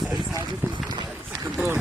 Belediye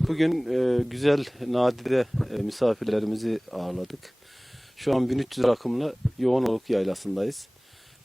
Evet bugün e, güzel nadide e, misafirlerimizi ağırladık. Şu an 1300 rakımlı yoğun oluk yaylasındayız.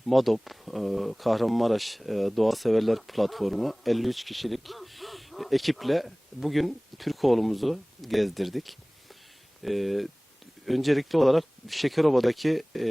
MADOP, e, Kahramanmaraş e, Doğa Severler Platformu 53 kişilik ekiple bugün Türkoğlu'muzu gezdirdik. E, öncelikli olarak Şekerova'daki e,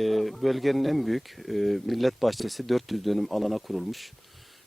bölgenin en büyük e, millet bahçesi 400 dönüm alana kurulmuş.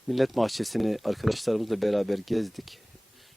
Millet bahçesini arkadaşlarımızla beraber gezdik.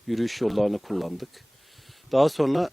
Yürüyüş yollarını kullandık. Daha sonra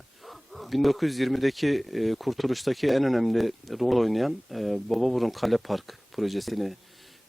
1920'deki e, kurtuluştaki en önemli rol oynayan e, Bababurun Kale Park projesini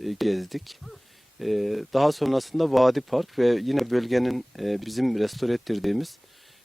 e, gezdik. E, daha sonrasında Vadi Park ve yine bölgenin e, bizim restore ettirdiğimiz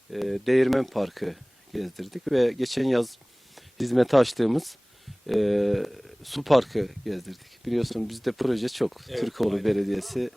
e, Değirmen Parkı gezdirdik ve geçen yaz hizmete açtığımız e, su parkı gezdirdik. Biliyorsun bizde proje çok. Türkoğlu Belediyesi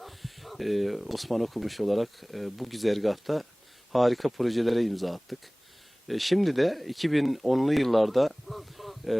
e, Osman Okumuş olarak e, bu güzergahta harika projelere imza attık. E, şimdi de 2010'lu yıllarda e,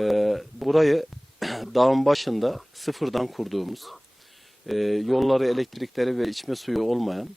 burayı dağın başında sıfırdan kurduğumuz, e, yolları, elektrikleri ve içme suyu olmayan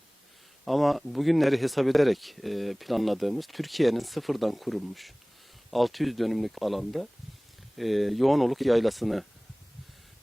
ama bugünleri hesap ederek e, planladığımız Türkiye'nin sıfırdan kurulmuş 600 dönümlük alanda e, yoğun oluk yaylasını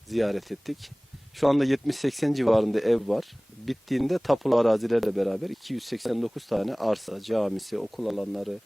ziyaret ettik. Şu anda 70-80 civarında ev var. Bittiğinde tapulu arazilerle beraber 289 tane arsa, camisi, okul alanları,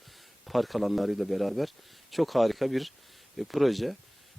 park alanlarıyla beraber çok harika bir e, proje.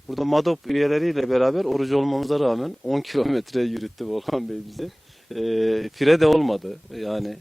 Burada MADOP üyeleriyle beraber oruç olmamıza rağmen 10 kilometre yürüttü Volkan Bey bizi. E, fire de olmadı yani.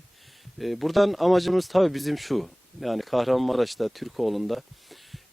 E, buradan amacımız tabii bizim şu. Yani Kahramanmaraş'ta, Türkoğlu'nda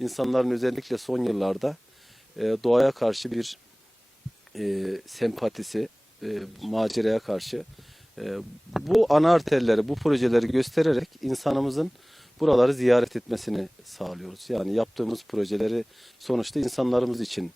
insanların özellikle son yıllarda e, doğaya karşı bir e, sempatisi, e, maceraya karşı e, bu ana arterleri, bu projeleri göstererek insanımızın buraları ziyaret etmesini sağlıyoruz. Yani yaptığımız projeleri sonuçta insanlarımız için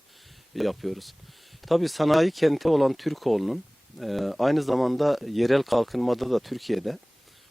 yapıyoruz. Tabii sanayi kenti olan Türkoğlu'nun e, aynı zamanda yerel kalkınmada da Türkiye'de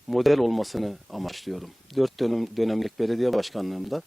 model olmasını amaçlıyorum. Dört dönem, dönemlik belediye başkanlığımda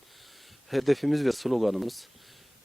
hedefimiz ve sloganımız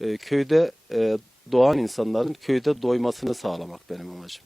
e, köyde e, doğan insanların köyde doymasını sağlamak benim amacım.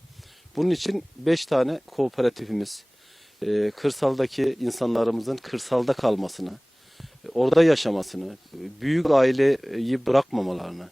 Bunun için 5 tane kooperatifimiz, e, kırsaldaki insanlarımızın kırsalda kalmasını, orada yaşamasını, büyük aileyi bırakmamalarını,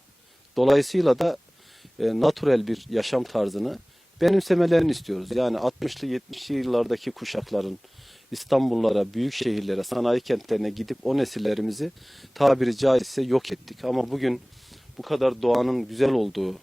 dolayısıyla da e, natürel bir yaşam tarzını benimsemelerini istiyoruz. Yani 60'lı 70'li yıllardaki kuşakların İstanbullara, büyük şehirlere, sanayi kentlerine gidip o nesillerimizi tabiri caizse yok ettik. Ama bugün bu kadar doğanın güzel olduğu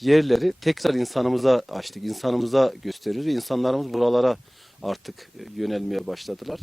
yerleri tekrar insanımıza açtık. insanımıza gösteriyoruz. İnsanlarımız buralara artık e, yönelmeye başladılar.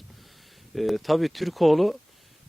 E, tabii Türkoğlu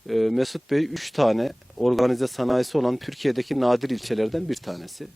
e, Mesut Bey 3 tane organize sanayisi olan Türkiye'deki nadir ilçelerden bir tanesi.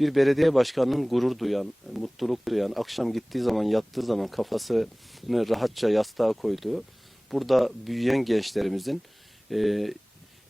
Bir belediye başkanının gurur duyan, mutluluk duyan, akşam gittiği zaman, yattığı zaman kafasını rahatça yastığa koyduğu, burada büyüyen gençlerimizin e,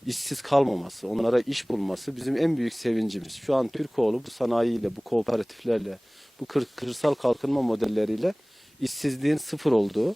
işsiz kalmaması, onlara iş bulması bizim en büyük sevincimiz. Şu an Türkoğlu bu sanayiyle, bu kooperatiflerle, bu kır, kırsal kalkınma modelleriyle işsizliğin sıfır olduğu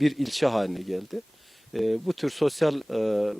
bir ilçe haline geldi. E, bu tür sosyal e,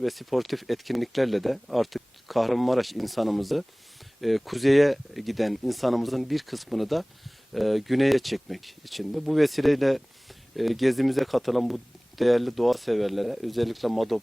ve sportif etkinliklerle de artık Kahramanmaraş insanımızı e, kuzeye giden insanımızın bir kısmını da e, güneye çekmek için de. Bu vesileyle e, gezimize katılan bu değerli doğa severlere, özellikle MADOP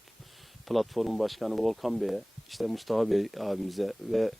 platform başkanı Volkan Bey'e, işte Mustafa Bey abimize ve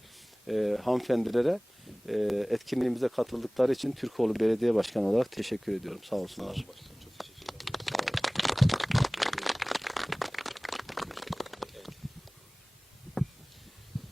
e, hanımefendilere e, etkinliğimize katıldıkları için Türkoğlu Belediye Başkanı olarak teşekkür ediyorum. Sağ olsunlar.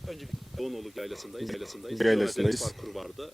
Önce bir Doğunoluk yaylasındayız. Yaylasındayız. Bir yaylasındayız. Kilometrelik parkur vardı.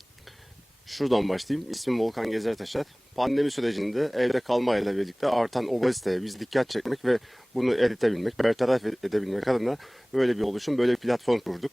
Şuradan başlayayım. İsmim Volkan Gezer Taşar. Pandemi sürecinde evde kalmayla birlikte artan obeziteye biz dikkat çekmek ve bunu eritebilmek, bertaraf edebilmek adına böyle bir oluşum, böyle bir platform kurduk.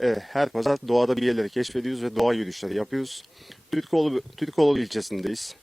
Ee, Her pazar doğada bir yerleri keşfediyoruz ve doğa yürüyüşleri yapıyoruz. Türkoğlu, Türkoğlu ilçesindeyiz.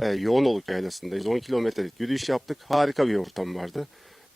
Ee, Yoğunoluk yaylasındayız. 10 kilometrelik yürüyüş yaptık. Harika bir ortam vardı.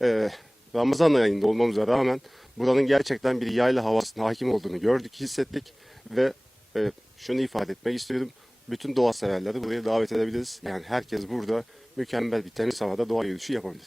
Ee, Ramazan ayında olmamıza rağmen buranın gerçekten bir yayla havasına hakim olduğunu gördük, hissettik ve e, şunu ifade etmek istiyorum. Bütün doğa severleri buraya davet edebiliriz. Yani herkes burada mükemmel bir temiz havada doğa yürüyüşü yapabilir.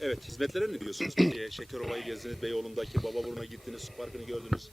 Evet, hizmetlere ne diyorsunuz? Şekerova'yı gezdiniz, Beyoğlu'ndaki Bababurnu'na gittiniz, su parkını gördünüz.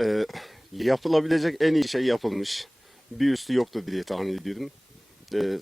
Ee, yapılabilecek en iyi şey yapılmış. Bir üstü yoktu diye tahmin ediyorum. Ee,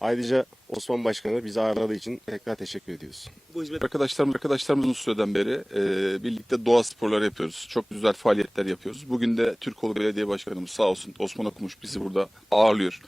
ayrıca Osman Başkan'a bizi ağırladığı için tekrar teşekkür ediyoruz. Bu hizmet Arkadaşlarım, arkadaşlarımız uzun süreden beri e, birlikte doğa sporları yapıyoruz. Çok güzel faaliyetler yapıyoruz. Bugün de Türkoğlu Belediye Başkanımız sağ olsun Osman Okumuş bizi burada ağırlıyor.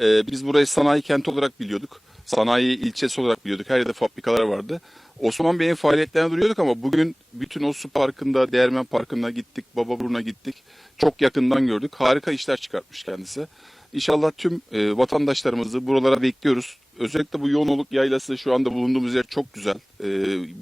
E, biz burayı sanayi kenti olarak biliyorduk. Sanayi ilçesi olarak biliyorduk. Her yerde fabrikalar vardı. Osman Bey'in faaliyetlerine duruyorduk ama bugün bütün o su parkında, Değirmen Parkı'na gittik, Bababurnu'na gittik. Çok yakından gördük. Harika işler çıkartmış kendisi. İnşallah tüm e, vatandaşlarımızı buralara bekliyoruz. Özellikle bu Yoğunoluk Yaylası şu anda bulunduğumuz yer çok güzel. E,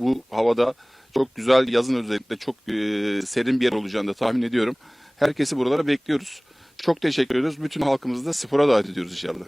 bu havada çok güzel, yazın özellikle çok e, serin bir yer olacağını da tahmin ediyorum. Herkesi buralara bekliyoruz. Çok teşekkür ediyoruz. Bütün halkımızı da spora davet ediyoruz inşallah.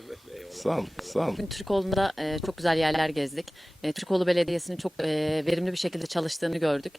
Sağ olun, sağ. Bugün Türkoğlu'nda e, çok güzel yerler gezdik. E, Türkoğlu Belediyesi'nin çok e, verimli bir şekilde çalıştığını gördük.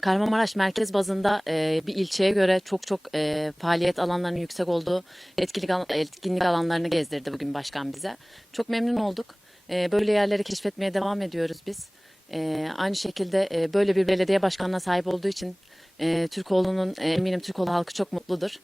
Kahramanmaraş merkez bazında e, bir ilçeye göre çok çok e, faaliyet alanlarının yüksek olduğu etkinlik, al- etkinlik alanlarını gezdirdi bugün başkan bize. Çok memnun olduk. E, böyle yerleri keşfetmeye devam ediyoruz biz. E, aynı şekilde e, böyle bir belediye başkanına sahip olduğu için e, Türkoğlu'nun e, eminim Türkoğlu halkı çok mutludur.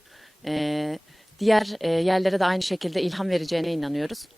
E, diğer e, yerlere de aynı şekilde ilham vereceğine inanıyoruz.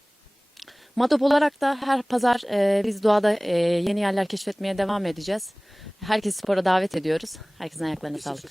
Madop olarak da her pazar e, biz doğada e, yeni yerler keşfetmeye devam edeceğiz. Herkesi spora davet ediyoruz. Herkesin ayaklarına sağlık.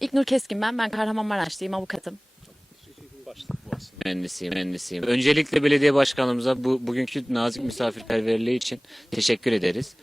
İlknur Keskin ben. Ben Kahramanmaraşlıyım, avukatım. Mühendisiyim, mühendisiyim. Öncelikle belediye başkanımıza bu bugünkü nazik misafirperverliği için teşekkür ederiz.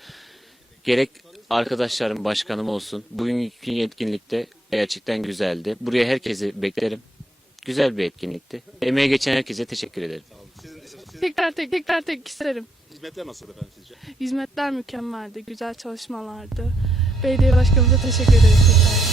Gerek arkadaşlarım, başkanım olsun. Bugünkü etkinlikte gerçekten güzeldi. Buraya herkesi beklerim. Güzel bir etkinlikti. Emeğe geçen herkese teşekkür ederim. Tekrar tek tekrar tek isterim. hizmetler nasıl efendim sizce? Hizmetler mükemmeldi. Güzel çalışmalardı. Belediye başkanımıza teşekkür ederiz tekrar.